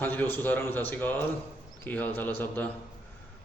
ਹਾਂਜੀ ਦੋਸਤੋ, ਸਾਰਿਆਂ ਨੂੰ ਸਤਿ ਸ਼੍ਰੀ ਅਕਾਲ। ਕੀ ਹਾਲ ਚਾਲ ਹੈ ਸਭ ਦਾ?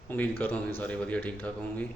ਉਮੀਦ ਕਰਦਾ ਤੁਸੀਂ ਸਾਰੇ ਵਧੀਆ, ਠੀਕ ਠਾਕ ਹੋਵੋਗੇ।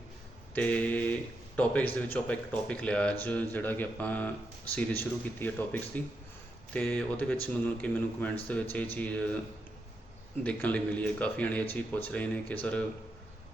ਤੇ ਟੌਪਿਕਸ ਦੇ ਵਿੱਚ ਆਪਾਂ ਇੱਕ ਟੌਪਿਕ ਲਿਆ ਅੱਜ, ਜਿਹੜਾ ਕਿ ਆਪਾਂ ਸੀਰੀਜ਼ ਸ਼ੁਰੂ ਕੀਤੀ ਹੈ ਟੌਪਿਕਸ ਦੀ। ਤੇ ਉਹਦੇ ਵਿੱਚ ਮਤਲਬ ਕਿ ਮੈਨੂੰ ਕਮੈਂਟਸ ਦੇ ਵਿੱਚ ਇਹ ਚੀਜ਼ ਦੇਖਣ ਲਈ ਮਿਲੀ ਹੈ। ਕਾਫੀ ਜਣੇ ਇਹ ਚੀਜ਼ ਪੁੱਛ ਰਹੇ ਨੇ ਕਿ ਸਰ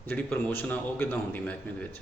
ਜਿਹੜੀ ਪ੍ਰਮੋਸ਼ਨ ਆ ਉਹ ਕਿੱਦਾਂ ਹੁੰਦੀ ਮਹਿਕਮੇ ਦੇ ਵਿੱਚ?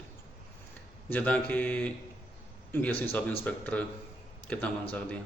ਜਿੱਦਾਂ ਕਿ ਵੀ ਅਸੀਂ ਸਬ ਇੰਸਪੈਕਟਰ ਕਿੱਦਾਂ ਬਣ ਸਕਦੇ ਹਾਂ?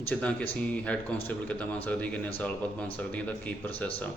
ਜਿੱਦਾਂ ਕਿ ਅਸੀਂ ਹੈੱਡ ਕਾਂਸਟੇਬਲ ਕਿੱਦਾਂ ਬਣ ਸਕਦੇ ਹਾਂ, ਕਿੰਨੇ ਸਾਲ ਬਾਅਦ ਬਣ ਸਕਦੇ ਹਾਂ, ਇਹਦਾ ਕੀ ਪ੍ਰੋਸੈਸ ਆ।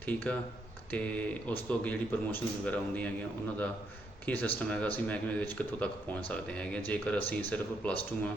ਠੀਕ ਆ? ਤੇ ਉਸ ਤੋਂ ਅੱਗੇ ਜਿਹੜੀ ਪ੍ਰਮੋਸ਼ਨਸ ਵਗੈਰਾ ਹੁੰਦੀਆਂ ਹੈਗੀਆਂ, ਉਹਨਾਂ ਦਾ ਕੀ ਸਿਸਟਮ ਹੈਗਾ, ਅਸੀਂ ਮਹਿਕਮੇ ਦੇ ਵਿੱਚ ਕਿੱਥੋਂ ਤੱਕ ਪਹੁੰਚ ਸਕਦੇ ਹੈਗੇ। ਜੇਕਰ ਅਸੀਂ ਸਿਰਫ ਪਲੱਸ 2 ਆ,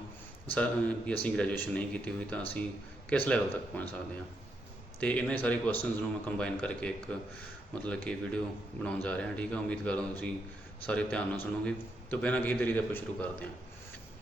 ਸ- ਵੀ ਅਸੀਂ ਗ੍ਰੈਜੂਏਸ਼ਨ ਨਹੀਂ ਕੀਤੀ ਹੋਈ, ਤਾਂ ਅਸੀਂ ਕਿਸ ਲੈਵਲ ਤੱਕ ਪਹੁੰਚ ਸਕਦੇ ਹਾਂ? ਤੇ ਇਹਨਾਂ ਸਾਰੇ ਕੁਐਸਚਨਸ ਨੂੰ ਮੈਂ ਕੰਬਾਈਨ ਕਰਕੇ ਇੱਕ ਮਤਲਬ ਕਿ ਵੀਡੀਓ ਬਣਾਉਣ ਜਾ ਰਿਹਾ, ਠੀਕ ਆ? ਉਮੀਦ ਕਰਦਾ ਤੁਸੀਂ ਸਾਰੇ ਧਿਆਨ ਨਾਲ ਸੁਣੋਗੇ। ਤੋਂ ਬਿਨਾਂ ਕਿਸੇ ਦੇਰੀ ਦੇ ਆਪਾਂ ਸ਼ੁਰੂ ਕਰਦੇ ਹਾਂ।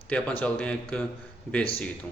ਤੇ ਆਪਾਂ ਚੱਲਦੇ ਹਾਂ ਇੱਕ ਬੇਸ ਚੀਜ਼ ਤੋਂ।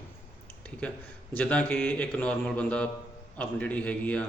ਠੀਕ ਹੈ? ਜਿੱਦਾਂ ਕਿ ਇੱਕ ਨਾਰਮਲ ਬੰਦਾ ਆਪਣੀ ਜਿਹੜੀ ਹੈਗੀ ਆ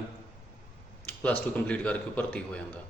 ਪਲੱਸ 2 ਕੰਪਲੀਟ ਕਰਕੇ ਉਹ ਭਰਤੀ ਹੋ ਜਾਂਦਾ।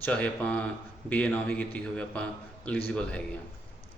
ਚਾਹੇ ਆਪਾਂ ਬੀਏ ਨਾ ਵੀ ਕੀਤੀ ਹੋਵੇ, ਆਪਾਂ ਐਲੀਜੀਬਲ ਹੈਗੇ ਆ।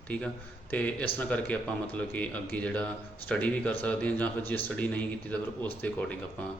ਠੀਕ ਆ? ਤੇ ਇਸ ਤਰ੍ਹਾਂ ਕਰਕੇ ਆਪਾਂ ਮਤਲਬ ਕਿ ਅੱਗੇ ਜਿਹੜਾ ਸਟੱਡੀ ਵੀ ਕਰ ਸਕਦੇ ਹਾਂ ਜਾਂ ਫਿਰ ਜੇ ਸਟੱਡੀ ਨਹੀਂ ਕੀਤੀ ਤਾਂ ਫਿਰ ਉਸ ਦੇ ਅਕੋਰਡਿੰਗ ਆਪਾਂ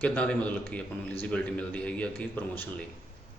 ਕਿੱਦਾਂ ਦੇ ਮਤਲਬ ਕਿ ਆਪਾਂ ਨੂੰ ਐਲੀਜੀਬਿਲਟੀ ਮਿਲਦੀ ਹੈਗੀ ਆ ਕਿ ਪ੍ਰੋਮੋਸ਼ਨ ਲਈ।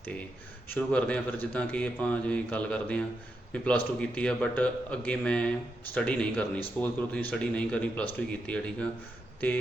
ਤੇ ਸ਼ੁਰੂ ਕਰਦੇ ਹਾਂ ਫਿਰ ਜਿੱਦਾਂ ਕਿ ਆਪਾਂ ਜਿਵੇਂ ਗੱਲ ਕਰਦੇ ਹਾਂ ਵੀ ਪਲੱਸ 2 ਕੀਤੀ ਆ ਬਟ ਅੱਗੇ ਮੈਂ ਸਟੱਡੀ ਨਹੀਂ ਕਰਨੀ। ਸਪੋਜ਼ ਕਰੋ ਤੁਸੀਂ ਸਟੱਡੀ ਨਹੀਂ ਕਰਨੀ ਪਲੱਸ 2 ਹੀ ਕੀਤੀ ਆ, ਠੀਕ ਆ? ਤੇ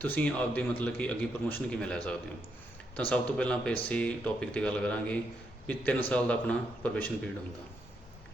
ਤੁਸੀਂ ਆਪਦੇ ਮਤਲਬ ਕਿ ਅੱਗੇ ਪ੍ਰੋਮੋਸ਼ਨ ਕਿਵੇਂ ਲੈ ਸਕਦੇ ਹੋ? ਤਾਂ ਸਭ ਤੋਂ ਪਹਿਲਾਂ ਆਪਾਂ ਇਸੇ ਟੌਪਿਕ ਤੇ ਗੱਲ ਕਰਾਂਗੇ ਵੀ 3 ਸਾਲ ਦਾ ਆਪਣਾ ਪ੍ਰੋਬੇਸ਼ਨ ਪੀਰੀਅਡ ਹੁੰਦਾ,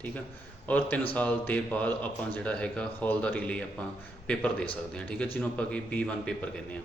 ਠੀਕ ਆ? ਔਰ 3 ਸਾਲ ਦੇ ਬਾਅਦ ਆਪਾਂ ਜਿਹੜਾ ਹੈਗਾ ਹੌਲਦਾਰੀ ਲਈ ਆਪਾਂ ਪੇਪਰ ਦੇ ਸਕਦੇ ਹਾਂ, ਠੀਕ ਹੈ ਜਿਹਨੂੰ ਆਪਾਂ ਕਿ B1 ਪੇਪਰ ਕਹਿੰਦੇ ਆ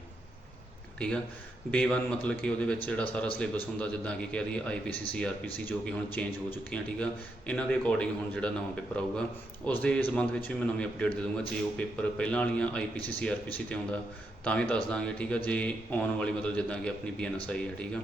ਠੀਕ ਆ। B1 ਮਤਲਬ ਕਿ ਉਹਦੇ ਵਿੱਚ ਜਿਹੜਾ ਸਾਰਾ ਸਿਲੇਬਸ ਹੁੰਦਾ, ਜਿੱਦਾਂ ਕਿ ਕਹਿ ਦਈਏ IPC CRPC ਜੋ ਕਿ ਹੁਣ ਚੇਂਜ ਹੋ ਚੁੱਕੀਆਂ, ਠੀਕ ਆ। ਇਹਨਾਂ ਦੇ ਅਕੋਰਡਿੰਗ ਹੁਣ ਜਿਹੜਾ ਨਵਾਂ ਪੇਪਰ ਆਊਗਾ ਉਸ ਦੇ ਸੰਬੰਧ ਵਿੱਚ ਵੀ ਮੈਂ ਨਵੀਂ ਅਪਡੇਟ ਦੇ ਦੂੰਗਾ ਜੇ ਉਹ ਪੇਪਰ ਪਹਿਲਾਂ ਵਾਲੀਆਂ IPC CRPC ਤੇ ਆਉਂਦਾ, ਤਾਂ ਵੀ ਦੱਸ ਦਾਂਗੇ, ਠੀਕ ਆ। ਜੇ ਆਉਣ ਵਾਲੀ ਮਤਲਬ ਜਿੱਦਾਂ ਕਿ ਆਪਣੀ BNSI ਹੈ ਠੀਕ ਆ।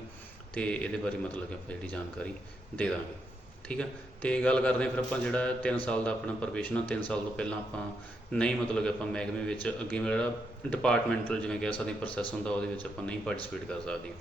ਤੇ ਇਹਦੇ ਬਾਰੇ ਮਤਲਬ ਕਿ ਆਪਾਂ ਜਿਹੜੀ ਜਾਣਕਾਰੀ ਦੇ ਦਾਂਗੇ। ਠੀਕ ਆ ਤੇ ਗੱਲ ਕਰਦੇ ਹਾਂ ਫਿਰ ਆਪਾਂ ਜਿਹੜਾ 3 ਸਾਲ ਦਾ ਆਪਣਾ ਪ੍ਰੋਬੇਸ਼ਨ ਆ 3 ਸਾਲ ਤੋਂ ਪਹਿਲਾਂ ਆਪਾਂ ਨਹੀਂ ਮਤਲਬ ਕਿ ਆਪਾਂ ਮਹਿਕਮੇ ਵਿੱਚ ਅੱਗੇ ਜਿਹੜਾ ਡਿਪਾਰਟਮੈਂਟਲ ਜਿਵੇਂ ਕਹਿ ਸਕਦੇ ਪ੍ਰੋਸੈਸ ਹੁੰਦਾ, ਉਹਦੇ ਵਿੱਚ ਆਪਾਂ ਨਹੀਂ ਪਾਰਟਿਸਿਪੇਟ ਕਰ ਸਕਦੇ।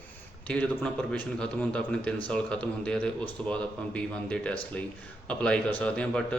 ਠੀਕ ਹੈ, ਜਦੋਂ ਆਪਣਾ ਪ੍ਰੋਬੇਸ਼ਨ ਖਤਮ ਹੁੰਦਾ, ਆਪਣੇ 3 ਸਾਲ ਖਤਮ ਹੁੰਦੇ ਆ ਤੇ ਉਸ ਤੋਂ ਬਾਅਦ ਆਪਾਂ B1 ਦੇ ਟੈਸਟ ਲਈ ਅਪਲਾਈ ਕਰ ਸਕਦੇ ਹਾਂ। ਬਟ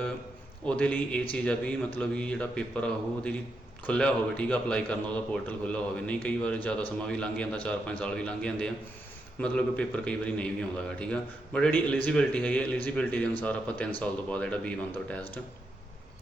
ਉਹਦੇ ਲਈ ਇਹ ਚੀਜ਼ ਆ ਵੀ ਮਤਲਬ ਵੀ ਜਿਹੜਾ ਪੇਪਰ ਆ, ਉਹ ਉਹਦੇ ਲਈ ਖੁੱਲਿਆ ਹੋਵੇ, ਠੀਕ ਆ? ਅਪਲਾਈ ਕਰਨ ਦਾ ਉਹਦਾ ਪੋਰਟਲ ਖੁੱਲਿਆ ਹੋਵੇ। ਨਹੀਂ, ਕਈ ਵਾਰ ਜ਼ਿਆਦਾ ਸਮਾਂ ਵੀ ਲੰਘ ਜਾਂਦਾ 4-5 ਸਾਲ ਵੀ ਲੰਘ ਜਾਂਦੇ ਆ। ਮਤਲਬ ਕਿ ਪੇਪਰ ਕਈ ਵਾਰੀ ਨਹੀਂ ਵੀ ਆਉਂਦਾ ਹੈਗਾ, ਠੀਕ ਆ? ਬਟ ਜਿਹੜੀ ਐਲੀਜੀਬਿਲਟੀ ਹੈਗੀ ਐਲੀਜੀਬਿਲਟੀ ਦੇ ਅਨੁਸਾਰ ਆਪਾਂ 3 ਸਾਲ ਤੋਂ ਬਾਅਦ ਜਿਹੜਾ B1 ਦਾ ਟੈਸਟ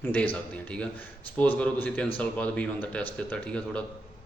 ਦੇ ਸਕਦੇ ਹਾਂ, ਠੀਕ ਆ? ਸਪੋਜ਼ ਕਰੋ ਤੁਸੀਂ 3 ਸਾਲ ਬਾਅਦ B1 ਦਾ ਟੈਸਟ ਦਿੱਤਾ, ਠੀਕ ਆ? ਥੋੜਾ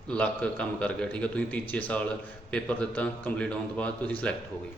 ਲੱਕ ਕੰਮ ਕਰ ਗਿਆ, ਠੀਕ ਆ? ਤੁਸੀਂ ਤੀਜੇ ਸਾਲ ਪੇਪਰ ਦਿੱਤਾ ਕੰਪਲੀਟ ਹੋਣ ਤੋਂ ਬਾਅਦ ਤੁਸੀਂ ਸਿਲੈਕਟ ਹੋ ਗਏ,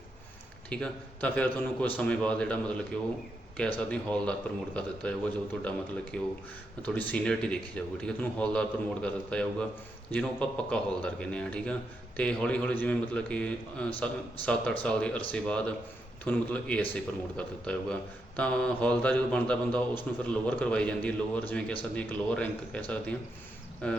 ਠੀਕ ਆ? ਤਾਂ ਫਿਰ ਤੁਹਾਨੂੰ ਕੁਝ ਸਮੇਂ ਬਾਅਦ ਜਿਹੜਾ ਮਤਲਬ ਕਿ ਉਹ ਕਹਿ ਸਕਦੇ ਹਾਂ ਹੌਲਦਾਰ ਪ੍ਰਮੋਟ ਕਰ ਦਿੱਤਾ ਜਾਊਗਾ, ਜੋ ਤੁਹਾਡਾ ਮਤਲਬ ਕਿ ਉਹ ਤੁਹਾਡੀ ਸੀਨੀਅਰਟੀ ਦੇਖੀ ਜਾਊਗੀ, ਠੀਕ ਹੈ ਤੁਹਾਨੂੰ ਹੌਲਦਾਰ ਪ੍ਰਮੋਟ ਕਰ ਦਿੱਤਾ ਜਾਊਗਾ। ਜਿਹਨੂੰ ਆਪਾਂ ਪੱਕਾ ਹੌਲਦਾਰ ਕਹਿੰਦੇ ਆ ਠੀਕ ਆ? ਤੇ ਹੌਲੀ ਹੌਲੀ ਜਿਵੇਂ ਮਤਲਬ ਕਿ 7-8 ਸਾਲ ਦੇ ਅਰਸੇ ਬਾਅਦ ਤੁਹਾਨੂੰ ਮਤਲਬ ਏਐਸਆਈ ਪ੍ਰਮੋਟ ਕਰ ਦਿੱਤਾ ਜਾਊਗਾ। ਤਾਂ ਹੌਲਦਾਰ ਜਦੋਂ ਬਣਦਾ ਬੰਦਾ ਉਸ ਨੂੰ ਫਿਰ ਲੋਅਰ ਕਰਵਾਈ ਜਾਂਦੀ ਹੈ। ਲੋਅਰ ਜਿਵੇਂ ਕਹਿ ਸਕਦੇ ਹਾਂ, ਇੱਕ ਲੋਅਰ ਰੈਂਕ ਕਹਿ ਸਕਦੇ ਹਾਂ।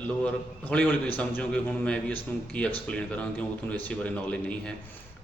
ਲੋਅਰ ਹੌਲੀ ਹੌਲੀ ਤੁਸੀਂ ਸਮਝੋਗੇ ਹੁਣ ਮੈਂ ਵੀ ਇਸ ਨੂੰ ਕੀ ਐਕਸਪਲੇਨ ਕਰਾਂ ਕਿਉਂਕਿ ਤੁਹਾਨੂੰ ਇਸ ਚੀਜ਼ ਬਾਰੇ ਨੌਲੇਜ ਨਹੀਂ ਹੈ।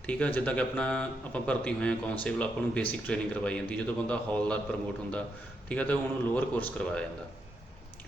ਠੀਕ ਹੈ ਜਿੱਦਾਂ ਕਿ ਆਪਣਾ, ਆਪਾਂ ਭਰਤੀ ਹੋਏ ਹਾਂ ਕਨਸਟੇਬਲ ਆਪਾਂ ਨੂੰ ਬੇਸਿਕ ਟ੍ਰੇਨਿੰਗ ਕਰਵਾਈ ਜਾਂਦੀ ਜਦੋਂ ਬੰਦਾ ਹੌਲਦਾਰ ਪ੍ਰਮੋਟ ਹੁੰਦਾ, ਠੀਕ ਹੈ ਤਾਂ ਉਹਨੂੰ ਲੋਅਰ ਕੋਰਸ ਕਰਵਾਇਆ ਜਾਂਦਾ।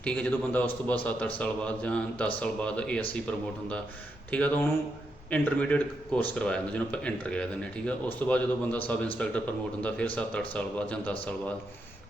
ਠੀਕ ਹੈ, ਜਦੋਂ ਬੰਦਾ ਉਸ ਤੋਂ ਬਾਅਦ 7-8 ਸਾਲ ਬਾਅਦ ਜਾਂ 10 ਸਾਲ ਬਾਅਦ ਏਐਸਸੀ ਪ੍ਰਮੋਟ ਹੁੰਦਾ, ਠੀਕ ਹੈ, ਤਾਂ ਉਹਨੂੰ ਇੰਟਰਮੀਡੀਏਟ ਕੋਰਸ ਕਰਵਾਇਆ ਜਾਂਦਾ, ਜਿਹਨੂੰ ਆਪਾਂ ਇੰਟਰ ਕਹਿ ਦਿੰਦੇ ਹਾਂ, ਠੀਕ ਹੈ। ਉਸ ਤੋਂ ਬਾਅਦ ਜਦੋਂ ਬੰਦਾ ਸਬ ਇੰਸਪੈਕਟਰ ਪ੍ਰਮੋਟ ਹੁੰਦਾ, ਫਿਰ 7-8 ਸਾਲ ਬਾਅਦ ਜਾਂ 10 ਸਾਲ ਬਾਅਦ,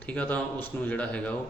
ਠੀਕ ਹੈ, ਤਾਂ ਉਸ ਨੂੰ ਜਿਹੜਾ ਹੈਗਾ ਉਹ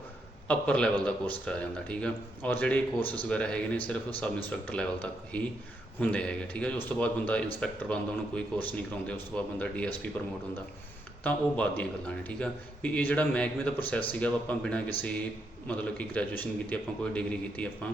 ਅੱਪਰ ਲੈਵਲ ਦਾ ਕੋਰਸ ਕਰਾਇਆ ਜਾਂਦਾ, ਠੀਕ ਹੈ। ਔਰ ਜਿਹੜੇ ਕੋਰਸਸ ਵਗੈਰਾ ਹੈਗੇ ਨੇ, ਸਿਰਫ ਸਬ ਇੰਸਪੈਕਟਰ ਲੈਵਲ ਤੱਕ ਹੀ ਹੁੰਦੇ ਹੈਗੇ, ਠੀਕ ਹੈ। ਉਸ ਤੋਂ ਬਾਅਦ ਬੰਦਾ ਇੰਸਪੈਕਟਰ ਬਣਦਾ, ਉਹਨੂੰ ਕੋਈ ਕੋਰਸ ਨਹੀਂ ਕਰਾਉਂਦੇ, ਉਸ ਤੋਂ ਬਾਅਦ ਬੰਦਾ ਡੀਐਸਪੀ ਪ੍ਰਮੋਟ ਹੁੰਦਾ, ਤਾਂ ਉਹ ਬਾਅਦ ਦੀਆਂ ਗੱਲਾਂ ਨੇ, ਠੀਕ ਆ ਵੀ ਇਹ ਜਿਹੜਾ ਮਹਿਕਮੇ ਦਾ ਪ੍ਰੋਸੈਸ ਸੀਗਾ ਵਾ ਆਪਾਂ ਬਿਨਾਂ ਕਿਸੇ ਮਤਲਬ ਕਿ ਗ੍ਰੈਜੂਏਸ਼ਨ ਕੀਤੀ, ਆਪਾਂ ਕੋਈ ਡਿਗਰੀ ਕੀਤੀ ਆਪਾਂ,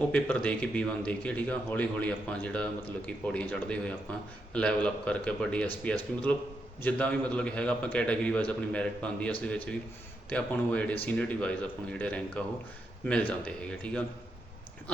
ਉਹ ਪੇਪਰ ਦੇ ਕੇ B1 ਦੇ ਕੇ, ਠੀਕ ਆ ਹੌਲੀ ਹੌਲੀ ਆਪਾਂ ਜਿਹੜਾ ਮਤਲਬ ਕਿ ਪੌੜੀਆਂ ਚੜ੍ਹਦੇ ਹੋਏ ਆਪਾਂ ਲੈਵਲ ਅਪ ਕਰਕੇ ਆਪਾਂ ਡੀਐਸਪੀ ਐਸਪੀ ਮਤਲਬ ਜਿੱਦਾਂ ਵੀ ਮਤਲਬ ਕਿ ਹੈਗਾ, ਆਪਾਂ ਕੈਟਾਗਰੀ ਵਾਈਜ਼ ਆਪਣੀ ਮੈਰਿਟ ਪਾਉਂਦੀ ਹੈ ਇਸ ਦੇ ਵਿੱਚ ਵੀ, ਤੇ ਆਪਾਂ ਨੂੰ ਉਹ ਜਿਹੜੇ ਸੀਨੀਅਰਟੀ ਵਾਈਜ਼ ਆਪਾਂ ਨੂੰ ਜਿਹੜੇ ਰੈਂਕ ਆ ਉਹ ਮਿਲ ਜਾਂਦੇ ਹੈਗੇ, ਠੀਕ ਆ।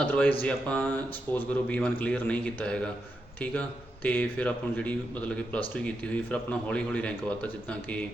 ਅਦਰਵਾਈਜ਼ ਜੇ ਆਪਾਂ ਸਪੋਜ਼ ਕਰੋ B1 ਕਲੀਅਰ ਨਹੀਂ ਕੀਤਾ ਹੈਗਾ, ਠੀਕ ਆ, ਤੇ ਫਿਰ ਆਪਾਂ ਨੂੰ ਜਿਹੜੀ ਮਤਲਬ ਕਿ ਪਲੱਸ 2 ਕੀਤੀ ਹੋਈ, ਫਿਰ ਆਪਣਾ ਹੌਲੀ ਹੌਲੀ ਰੈਂਕ ਵੱਧਦਾ, ਜਿੱਦਾਂ ਕਿ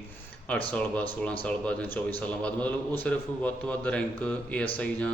8 ਸਾਲ ਬਾਅਦ 16 ਸਾਲ ਬਾਅਦ ਜਾਂ 24 ਸਾਲਾਂ ਬਾਅਦ, ਮਤਲਬ ਉਹ ਸਿਰਫ ਵੱਧ ਤੋਂ ਵੱਧ ਰੈਂਕ ਏਐਸਆਈ ਜਾਂ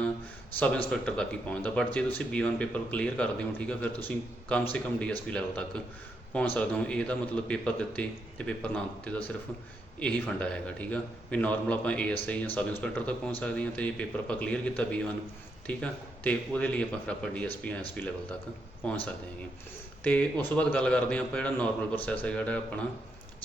ਸਬ ਇੰਸਪੈਕਟਰ ਤੱਕ ਹੀ ਪਹੁੰਚਦਾ। ਬਟ ਜੇ ਤੁਸੀਂ B1 ਪੇਪਰ ਕਲੀਅਰ ਕਰਦੇ ਹੋ, ਠੀਕ ਆ ਫਿਰ ਤੁਸੀਂ ਕਮ ਸੇ ਕਮ ਡੀਐਸਪੀ ਲੈਵਲ ਤੱਕ ਪਹੁੰਚ ਸਕਦੇ ਹੋ। ਇਹਦਾ ਮਤਲਬ ਪੇਪਰ ਦਿੱਤੇ ਤੇ ਪੇਪਰ ਨਾ ਦਿੱਤੇ ਦਾ ਸਿਰਫ ਇਹੀ ਫੰਡਾ ਹੈਗਾ, ਠੀਕ ਆ। ਵੀ ਨਾਰਮਲ ਆਪਾਂ ਏਐਸਆਈ ਜਾਂ ਸਬ ਇੰਸਪੈਕਟਰ ਤੱਕ ਪਹੁੰਚ ਸਕਦੇ ਹਾਂ ਤੇ ਪੇਪਰ ਆਪਾਂ ਕਲੀਅਰ ਕੀਤਾ B1 ਠੀਕ ਆ। ਤੇ ਉਹਦੇ ਲਈ ਆਪਾਂ ਫਿਰ ਆਪਾਂ ਡੀਐਸਪੀ ਜਾਂ ਐਸਪੀ ਲੈਵਲ ਤੱਕ ਪਹੁੰਚ ਸਕਦੇ ਹੈਗੇ। ਤੇ ਉਸ ਤੋਂ ਬਾਅਦ ਗੱਲ ਕਰਦੇ ਹਾਂ ਆਪਾਂ ਜਿਹੜਾ ਨਾਰਮਲ ਪ੍ਰੋਸੈਸ ਹੈ ਜਿਹੜਾ ਆਪਣਾ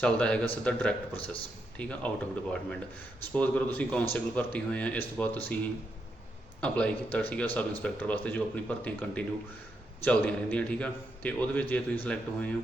ਚੱਲਦਾ ਹੈਗਾ ਸਿੱਧਾ ਡਾਇਰੈਕਟ ਪ੍ਰੋਸੈਸ ਠੀਕ ਆ ਆਊਟ ਆਫ ਡਿਪਾਰਟਮੈਂਟ ਸਪੋਜ਼ ਕਰੋ ਤੁਸੀਂ ਕਾਂਸਟੇਬਲ ਭਰਤੀ ਹੋਏ ਆ, ਇਸ ਤੋਂ ਬਾਅਦ ਤੁਸੀਂ ਅਪਲਾਈ ਕੀਤਾ ਸੀਗਾ ਸਬ ਇੰਸਪੈਕਟਰ ਵਾਸਤੇ, ਜੋ ਆਪਣੀ ਭਰਤੀਆਂ ਕੰਟੀਨਿਊ ਚੱਲਦੀਆਂ ਰਹਿੰਦੀਆਂ, ਠੀਕ ਆ। ਤੇ ਉਹਦੇ ਵਿੱਚ ਜੇ ਤੁਸੀਂ ਸਿਲੈਕਟ ਹੋਏ ਹੋ,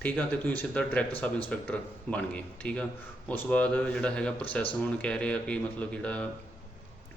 ਠੀਕ ਆ, ਤੇ ਤੁਸੀਂ ਸਿੱਧਾ ਡਾਇਰੈਕਟ ਸਬ ਇੰਸਪੈਕਟਰ ਬਣ ਗਏ, ਠੀਕ ਆ। ਉਸ ਤੋਂ ਬਾਅਦ ਜਿਹੜਾ ਹੈਗਾ ਪ੍ਰੋਸੈਸ ਹੁਣ ਕਹਿ ਰਹੇ ਆ ਕਿ ਮਤਲਬ ਜਿਹੜਾ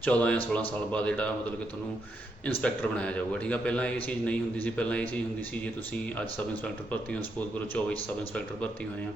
14 ਜਾਂ 16 ਸਾਲ ਬਾਅਦ ਜਿਹੜਾ ਮਤਲਬ ਕਿ ਤੁਹਾਨੂੰ ਇੰਸਪੈਕਟਰ ਬਣਾਇਆ ਜਾਊਗਾ, ਠੀਕ ਆ? ਪਹਿਲਾਂ ਇਹ ਚੀਜ਼ ਨਹੀਂ ਹੁੰਦੀ ਸੀ, ਪਹਿਲਾਂ ਇਹ ਚੀਜ਼ ਹੁੰਦੀ ਸੀ ਜੇ ਤੁਸੀਂ ਅੱਜ ਸਬ ਇੰਸਪੈਕਟਰ ਭਰਤੀ ਹੋ ਸਪੋਜ਼ ਕਰੋ 24 ਸਬ ਇੰਸਪੈਕਟਰ ਭਰਤੀ ਹੋਏ ਆ,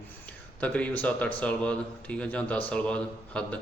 ਤਕਰੀਬ ਕਰੀਬ 7-8 ਸਾਲ ਬਾਅਦ, ਠੀਕ ਆ, ਜਾਂ 10 ਸਾਲ ਬਾਅਦ ਹੱਦ।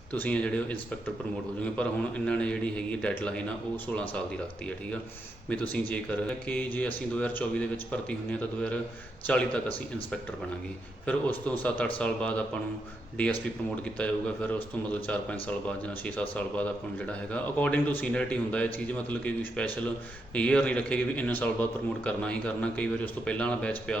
ਤੁਸੀਂ ਇਹ ਜਿਹੜੇ ਇੰਸਪੈਕਟਰ ਪ੍ਰਮੋਟ ਹੋ ਜਾਓਗੇ, ਪਰ ਹੁਣ ਇਹਨਾਂ ਨੇ ਜਿਹੜੀ ਹੈਗੀ ਡੈਡਲਾਈਨ ਆ, ਉਹ 16 ਸਾਲ ਦੀ ਰੱਖਤੀ ਹੈ ਠੀਕ ਆ? ਵੀ ਤੁਸੀਂ ਜੇਕਰ ਕਿ ਜੇ ਅਸੀਂ 2024 ਦੇ ਵਿੱਚ ਭਰਤੀ ਹੁੰਦੇ ਹਾਂ, ਤਾਂ 2040 ਤੱਕ ਅਸੀਂ ਇੰਸਪੈਕਟਰ ਬਣਾਂਗੇ। ਫਿਰ ਉਸ ਤੋਂ 7-8 ਸਾਲ ਬਾਅਦ ਆਪਾਂ ਨੂੰ ਡੀਐਸਪੀ ਪ੍ਰਮੋਟ ਕੀਤਾ ਜਾਊਗਾ, ਫਿਰ ਉਸ ਤੋਂ ਮਤਲਬ 4-5 ਸਾਲ ਬਾਅਦ ਜਾਂ 6-7 ਸਾਲ ਬਾਅਦ ਆਪਾਂ ਨੂੰ ਜਿਹੜਾ ਹੈਗਾ ਅਕੋਰਡਿੰਗ ਟੂ ਸੀਨੀਅਰਿਟੀ ਹੁੰਦਾ ਇਹ ਚੀਜ਼, ਮਤਲਬ ਕਿ ਕੋਈ ਸਪੈਸ਼ਲ ਈਅਰ ਨਹੀਂ ਰੱਖੇਗੀ ਵੀ ਇੰਨੇ ਸਾਲ ਬਾਅਦ ਪ੍ਰਮੋਟ ਕਰਨਾ ਹੀ ਕਰਨਾ। ਕਈ ਵਾਰੀ ਉਸ ਤੋਂ ਪਹਿਲਾਂ ਵਾਲਾ ਬੈਚ ਪਿਆ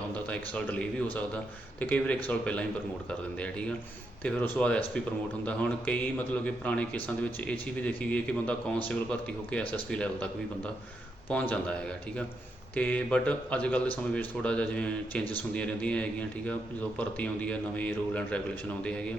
ਹੁੰਦਾ, ਤਾਂ 1 ਸਾਲ ਡਿਲੇ ਵੀ ਹੋ ਸਕਦਾ ਤੇ ਕਈ ਵਾਰੀ 1 ਸਾਲ ਪਹਿਲਾਂ ਹੀ ਪ੍ਰਮੋਟ ਕਰ ਦਿੰਦੇ ਆ, ਠੀਕ ਆ? ਤੇ ਫਿਰ ਉਸ ਤੋਂ ਬਾਅਦ ਐਸਪੀ ਪ੍ਰਮੋਟ ਹੁੰਦਾ। ਹੁਣ ਕਈ ਮਤਲਬ ਕਿ ਪੁਰਾਣੇ ਕੇਸਾਂ ਦੇ ਵਿੱਚ ਇਹ ਚੀਜ਼ ਵੀ ਦੇਖੀ ਗਈ ਹੈ ਕਿ ਬੰਦਾ ਕਾਂਸਟੇਬਲ ਭਰਤੀ ਹੋ ਕੇ ਐਸਐਸਪੀ ਲੈਵਲ ਤੱਕ ਵੀ ਬੰਦਾ ਪਹੁੰਚ ਜਾਂਦਾ ਹੈਗਾ ਠੀਕ ਆ। ਤੇ ਬਟ ਅੱਜ ਕੱਲ੍ਹ ਦੇ ਸਮੇਂ ਵਿੱਚ ਥੋੜਾ ਜਿਹਾ ਜਿਵੇਂ ਚੇਂਜਸ ਹੁੰਦੀਆਂ ਰਹਿੰਦੀਆਂ ਹੈਗੀਆਂ ਠੀਕ ਆ। ਜਦੋਂ ਭਰਤੀ ਆਉਂਦੀ ਹੈ ਨਵੇਂ ਰੂਲ ਐਂਡ ਰੈਗੂਲੇਸ਼ਨ ਆਉਂਦੇ ਹੈਗੇ ਆ,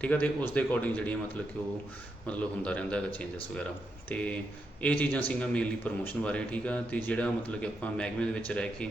ਠੀਕ ਆ। ਤੇ ਉਸ ਦੇ ਅਕੋਰਡਿੰਗ ਜਿਹੜੀਆਂ ਮਤਲਬ ਕਿ ਉਹ ਮਤਲਬ ਹੁੰਦਾ ਰਹਿੰਦਾ ਹੈਗਾ ਚੇਂਜਸ ਵਗੈਰਾ। ਤੇ ਇਹ ਚੀਜ਼ਾਂ ਸੀਗੀਆਂ ਮੇਨਲੀ ਪ੍ਰਮੋਸ਼ਨ ਬਾਰੇ ਠੀਕ ਆ। ਤੇ ਜਿਹੜਾ ਮਤਲਬ ਕਿ ਆਪਾਂ ਮਹਿਕਮੇ ਦੇ ਵਿੱਚ ਰਹਿ ਕੇ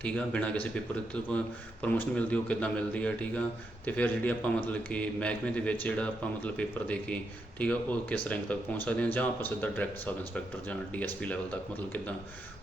ਠੀਕ ਆ? ਬਿਨਾਂ ਕਿਸੇ ਪੇਪਰ ਤੋਂ ਪ੍ਰਮੋਸ਼ਨ ਮਿਲਦੀ, ਉਹ ਕਿੱਦਾਂ ਮਿਲਦੀ ਹੈ ਠੀਕ ਆ? ਤੇ ਫਿਰ ਜਿਹੜੀ ਆਪਾਂ ਮਤਲਬ ਕਿ ਮਹਿਕਮੇ ਦੇ ਵਿੱਚ ਜਿਹੜਾ ਆਪਾਂ ਮਤਲਬ ਪੇਪਰ ਦੇ ਕੇ, ਠੀਕ ਆ, ਉਹ ਕਿਸ ਰੈਂਕ ਤੱਕ ਪਹੁੰਚ ਸਕਦੇ ਹਾਂ ਜਾਂ ਆਪਾਂ ਸਿੱਧਾ ਡਾਇਰੈਕਟ ਸਬ ਇੰਸਪੈਕਟਰ ਜਾਂ ਡੀਐਸਪੀ ਲੈਵਲ ਤੱਕ ਮਤਲਬ ਕਿੱਦਾਂ?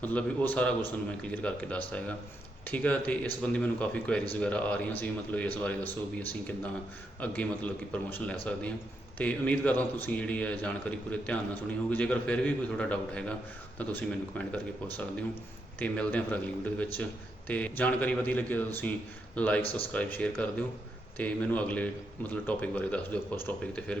ਮਤਲਬ ਵੀ ਉਹ ਸਾਰਾ ਕੁਝ ਤੁਹਾਨੂੰ ਮੈਂ ਕਲੀਅਰ ਕਰਕੇ ਦੱਸਦਾ ਹੈਗਾ। ਠੀਕ ਹੈ ਤੇ ਇਸ ਸੰਬੰਧੀ ਮੈਨੂੰ ਕਾਫੀ ਕੁਐਰੀਜ਼ ਵਗੈਰਾ ਆ ਰਹੀਆਂ ਸੀ, ਮਤਲਬ ਇਸ ਬਾਰੇ ਦੱਸੋ ਵੀ ਅਸੀਂ ਕਿੱਦਾਂ ਅੱਗੇ ਮਤਲਬ ਕਿ ਪ੍ਰਮੋਸ਼ਨ ਲੈ ਸਕਦੇ ਹਾਂ ਤੇ ਉਮੀਦ ਕਰਦਾ ਤੁਸੀਂ ਜਿਹੜੀ ਹੈ ਜਾਣਕਾਰੀ ਪੂਰੇ ਧਿਆਨ ਨਾਲ ਸੁਣੀ ਹੋਊਗੀ। ਜੇਕਰ ਫਿਰ ਵੀ ਕੋਈ ਤੁਹਾਡਾ ਡਾਊਟ ਹੈਗਾ, ਤਾਂ ਤੁਸੀਂ ਮੈਨੂੰ ਕਮੈਂਟ ਕਰਕੇ ਪੁੱਛ ਸਕਦੇ ਹੋ। ਤੇ ਮਿਲਦੇ ਹਾਂ ਫਿਰ ਅਗਲੀ ਵੀਡੀਓ ਦੇ ਵਿੱਚ। ਤੇ ਜਾਣਕਾਰੀ ਵਧੀਆ ਲੱਗੇ ਤਾਂ ਤੁਸੀਂ ਲਾਈਕ ਸਬਸਕ੍ਰਾਈਬ ਸ਼ੇਅਰ ਕਰ ਦਿਓ ਤੇ ਮੈਨੂੰ ਅਗਲੇ ਮਤਲਬ ਟੌਪਿਕ ਬਾਰੇ ਦੱਸ ਦਿਓ ਆਪਾਂ ਉਸ ਟੌਪਿਕ ਤੇ ਫਿਰ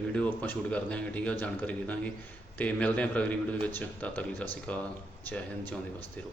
ਵੀਡੀਓ ਆਪਾਂ ਸ਼ੂਟ ਕਰ ਦਿਆਂਗੇ ਠੀਕ ਆ? ਜਾਣਕਾਰੀ ਦੇ ਦਾਂਗੇ। ਤੇ ਮਿਲਦੇ ਹਾਂ ਫਿਰ ਅਗਲੀ ਵੀਡੀਓ ਦੇ ਵਿੱਚ। ਤਦ ਤੱਕ ਲਈ ਸਤਿ ਸ਼੍ਰੀ ਅਕਾਲ। ਜੈ ਹਿੰਦ, ਜਿਉਂਦੇ ਵਸਦੇ ਰਹੋ।